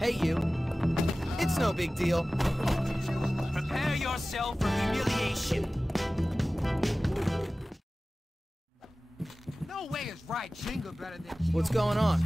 Hey, you. It's no big deal. Prepare yourself for humiliation. No way is right Shingo better than What's going on?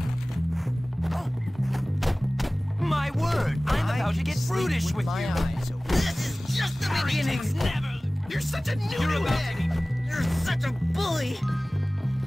My word, I'm I about to get brutish with with, you. eyes. This is just the beginning. Harrington's never. You're such a new You're about head. You're such a bully.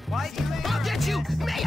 Why do you I'll get you, may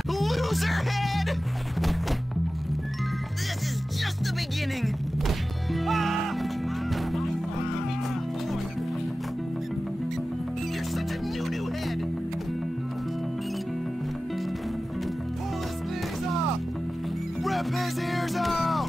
Rip his ears out!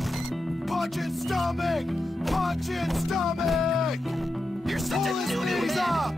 Punch his stomach! Punch his stomach! You're such Pull a his knees up!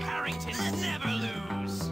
Harrington never lose.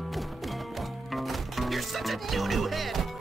You're such a new new head.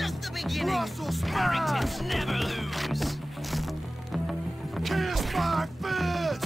Just the beginning. Russell smash! Harrington's never lose. Kiss my fist!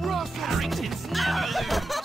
Russell Harrington's never lose.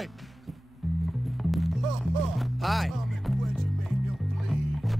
Destroy! Hi.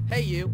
Hey, you.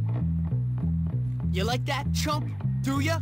You like that, chump? Do ya?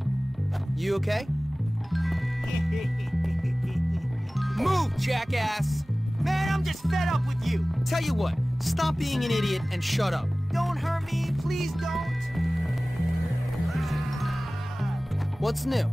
You okay? Move, jackass! Man, I'm just fed up with you. Tell you what, stop being an idiot and shut up. Don't hurt me, please don't. What's new?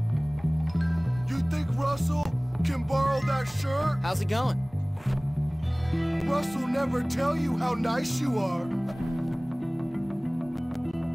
You think Russell can borrow that shirt? How's it going? Russell never tell you how nice you are.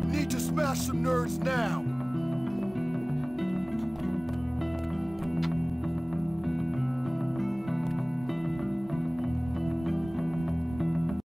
Need to smash some nerds now.